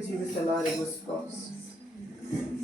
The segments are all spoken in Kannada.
ನಾವು ಎಂದಿಗೂ ಜೀವಿಸಲಾರೆ ಗುಸ್ಪಾಸ್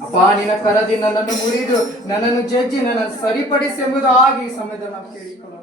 ಅಪ್ಪ, ನಿನ್ನ ಕರದಿ ನನ್ನನ್ನು ಮುರಿದು ನನ್ನನ್ನು ಜಜ್ಜಿ ನನ್ನನ್ನು ಸರಿಪಡಿಸಿ ಎಂಬುದಾಗಿ ಈ ಸಮಯದಲ್ಲಿ ನಾವು ಕೇಳಿಕೊಳ್ಳೋಣ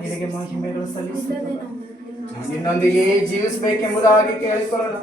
ನಿನಗೆ ಮಹಿಮೆಗಳು ಸಲ್ಲಿಸುತ್ತೇವೆ ನಾವು ನಿನ್ನೊಂದಿಗೆ ಜೀವಿಸಬೇಕೆಂಬುದಾಗಿ ಕೇಳಿಕೊಳ್ಳೋಣ.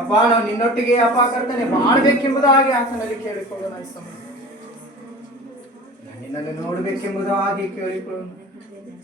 ಅಪ್ಪ ನಾವು ನಿನ್ನೊಟ್ಟಿಗೆ ಅಪ್ಪ ಕರ್ತನೆ ಮಾಡಬೇಕೆಂಬುದಾಗಿ ಆತನಲ್ಲಿ ಕೇಳಿಕೊಳ್ಳೋಣ ಈ ಸಮಯ. ನಿನ್ನನ್ನು ನೋಡಬೇಕೆಂಬುದಾಗಿ ಕೇಳಿಕೊಳ್ಳೋಣ.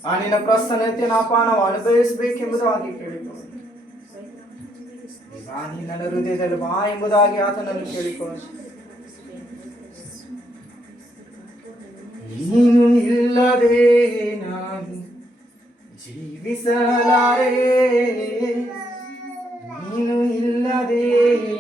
ಆ ನಿನ್ನ ಪ್ರಸನ್ನತೆಯನ್ನು ಅಪ್ಪ, ನಾವು ಅನುಭವಿಸಬೇಕೆಂಬುದಾಗಿ ಕೇಳಿಕೊಳ್ಳೋಣ. ನೀ ನನ್ನ ಹೃದಯದಲ್ಲಿ ಬಾ ಎಂಬುದಾಗಿ ಆತನನ್ನು ಕೇಳಿಕೊಳ್ಳೋಣ ನೀನು ಇಲ್ಲದೆ ನಾನು ಜೀವಿಸಲಾರೆ. ನೀನು ಇಲ್ಲದೆ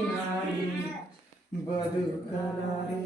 ನಾನು ಬದುಕಲಾರೆ.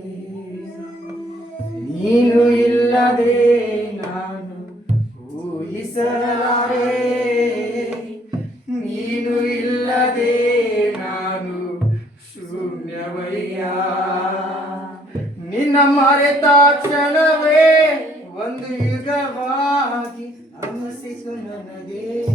ನೀನು ಇಲ್ಲದೆ ನಾನು ಊಹಿಸಲಾರೆ. ನಿನ್ನ ಮರೆತ ಕ್ಷಣವೇ ಒಂದು ಯುಗವಾಗಿ ಅನಿಸಿತು ನನಗೆ.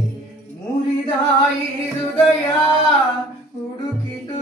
ಮುರಿದಾಯಿ ಹೃದಯ ಹುಡುಕಿತು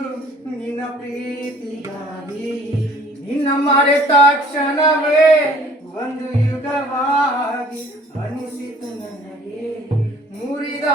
ನಿನ್ನ ಪ್ರೀತಿಗಾಗಿ. ನಿನ್ನ ಮರೆತಾಕ್ಷಣವೇ ಒಂದು ಯುಗವಾಗಿ ಅನಿಸಿತು ನನಗೆ. ಮುರಿದ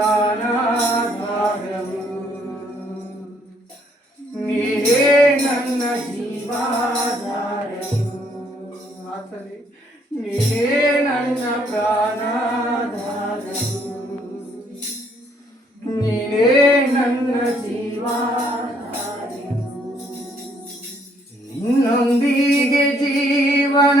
ನಿನ್ನೊಂದಿಗೆ ಜೀವನ.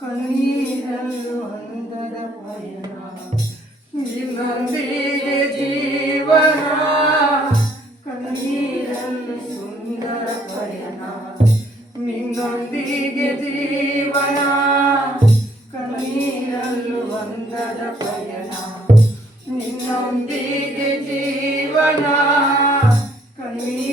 ಕಣ್ಣೀರಲ್ಲೂ ಅಂದದ ಪಯಣ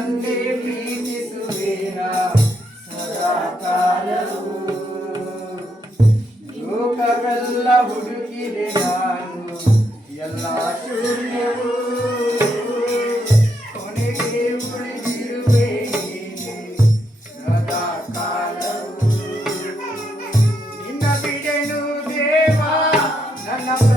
ನಿನ್ನನ್ನೇ ಪ್ರೀತಿಸುವೇನ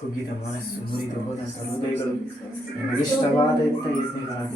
ಕುಗ್ಗಿದ ಮನಸ್ಸು ಮುರಿದು ಹೋದಂಥ ಹೃದಯಗಳು ನಿಮಗಿಷ್ಟವಾದ ಇಷ್ಟವಾದ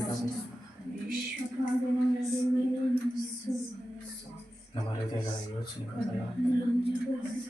ನಮ್ಮ ಹೃದಯಗಳ ಯೋಚನೆ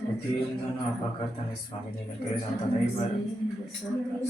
ಪ್ರತಿಯೊಂದನ್ನು ಅಪ್ಪ ಕರ್ತನೆ ಸ್ವಾಮಿ, ನೀನು ತಿಳಿದಂಥ ದೈವರ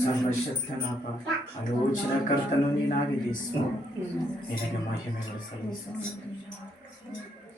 ಸರ್ವಶಕ್ತನ ಅಪ್ಪ ಆಲೋಚನಾ ಕರ್ತನು ನೀನಾಗಿದ್ದೀ ಸ್ವಾಮಿ. ನಿನಗೆ ಮಹಿಮೆಗಳು ಸಲ್ಲಿಸ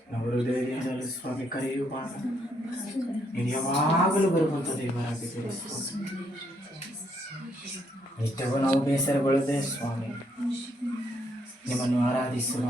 ನವರುದಯದಿಂದಲೂ ಸ್ವಾಮಿ ಕರೆಯು ನೀನು ಯಾವಾಗಲೂ ಬರುವಂಥ ದೇವರಾಗಿ ತಿಳಿಸುವ ನಿತ್ಯವೂ ನಾವು ಬೇಸರಗೊಳ್ಳದೆ ಸ್ವಾಮಿ, ನಿಮ್ಮನ್ನು ಆರಾಧಿಸುವ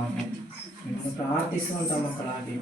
ನಿಮ್ಮನ್ನು ಪ್ರಾರ್ಥಿಸುವಂಥ ಮಕ್ಕಳಾಗಿ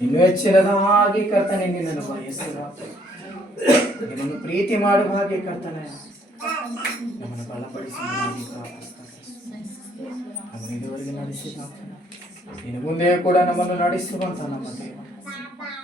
ಇನ್ನೂ ಹೆಚ್ಚಿನದಾಗಿ ಕರ್ತನೆ ನಿನ್ನನ್ನು ಬಯಸುವ ನಿಮ್ಮನ್ನು ಪ್ರೀತಿ ಮಾಡುವ ಹಾಗೆ ಕರ್ತನೆ ನಮ್ಮನ್ನು ಬಲಪಡಿಸುವ ಹಾಗೆ ಇದುವರೆಗೆ ನಡೆಸಿದ ಇನ್ನು ಮುಂದೆ ಕೂಡ ನಮ್ಮನ್ನು ನಡೆಸುವಂತ ನಮ್ಮ ದೇವ.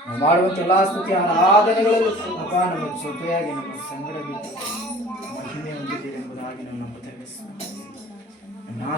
ನಾವು ಮಾಡುವಂತ ಎಲ್ಲಾ ಸ್ತುತಿ, ಆರಾಧನೆಗಳಲ್ಲೂ ಅಪ ನಮ್ಮ ನಮ್ಮ ಸಂಗಡ ಮಹಿಮೆ ಸ್ವಾಮಿ. ನನ್ನ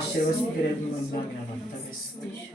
ಸ್ವಾಮಿ.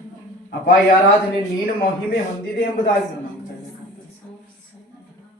ಅಪ್ಪ, ಈ ಆರಾಧನೆ ನೀನು ಮಹಿಮೆ ಹೊಂದಿದೆ ಎಂಬುದಾಗಿ ನಂಬುತ್ತೇವೆ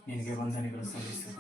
ನಿನಗೆ ವಂದನೆಗಳು ಸಲ್ಲಿಸುತ್ತೇವೆ.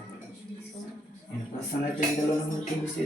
ಪ್ರಸನ್ನತೆಯಿಂದಲೂ ನಮ್ಮನ್ನು ತುಂಬಿಸಿ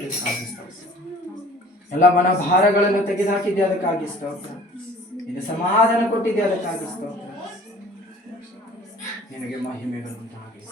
ಎಲ್ಲ ಮನ ಭಾರಗಳನ್ನು ತೆಗೆದುಹಾಕಿದ್ದೆ ಅದಕ್ಕಾಗಿ ಸ್ತೋತ್ರ. ನಿನ್ನ ಸಮಾಧಾನ ಕೊಟ್ಟಿದ್ದೆ ಅದಕ್ಕಾಗಿ ಸ್ತೋತ್ರ. ನಿನಗೆ ಮಹಿಮೆಗಳು ಉಂಟಾಗಲಿ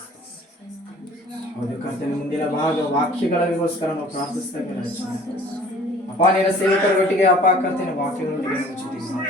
ಹೌದು, ಕರ್ತನ ಮುಂದಿನ ಭಾಗ ವಾಕ್ಯಗಳಿಗೋಸ್ಕರ ನಾವು ಪ್ರಾರ್ಥಿಸ್ತೇವೆ ರಚನೆ ಅಪ್ಪ, ನಿನ್ನ ಸೇವಕರ ಒಟ್ಟಿಗೆ ಅಪ್ಪ, ಕರ್ತನ ವಾಕ್ಯಗಳೊಂದಿಗೆ ನಾವು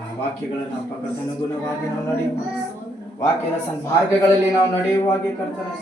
ಆ ವಾಕ್ಯಗಳನ್ನು ಅಪ್ಪ ಕರ್ತನುಗುಣವಾಗಿ ನಾವು ನಡೆಯುವ. ವಾಕ್ಯದ ಸಂಭಾಗ್ಯಗಳಲ್ಲಿ ನಾವು ನಡೆಯುವಾಗೆ ಕರ್ತನೆ.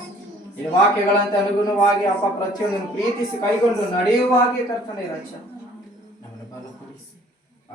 ಈ ವಾಕ್ಯಗಳಂತೆ ಅನುಗುಣವಾಗಿ ಅಪ್ಪ, ಪ್ರತಿಯೊಂದನ್ನು ಪ್ರೀತಿಸಿ ಕೈಗೊಂಡು ನಡೆಯುವಾಗೆ ಕರ್ತನೆ ರಚ ನಮ್ಮನ್ನು ಬಲಪಡಿಸಿ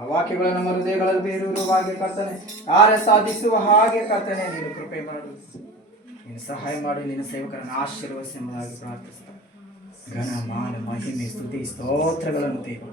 ಆ ವಾಕ್ಯಗಳು ನಮ್ಮ ಹೃದಯಗಳಲ್ಲಿ ಬೇರೂರುವ ಹಾಗೆ ಕರ್ತನೆ. ಕಾರ್ಯ ಸಾಧಿಸುವ ಹಾಗೆ ಕರ್ತನೆ, ನೀನು ಕೃಪೆ ಮಾಡು. ನೀನು ಸಹಾಯ ಮಾಡಿ ನಿನ್ನ ಸೇವಕರನ್ನು ಆಶೀರ್ವದಿಸಿ ಪ್ರಾರ್ಥಿಸ್ತಾ. ಘನ, ಮಾನ, ಮಹಿಮೆ, ಸ್ತುತಿ, ಸ್ತೋತ್ರಗಳನ್ನು ದೇವ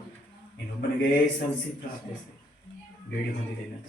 ನೀನೊಬ್ಬನಿಗೆ ಸಲ್ಲಿಸಿ ಪ್ರಾರ್ಥಿಸಿ. ಬೇಡಿ ಬಂದಿದೆ ನನ್ನ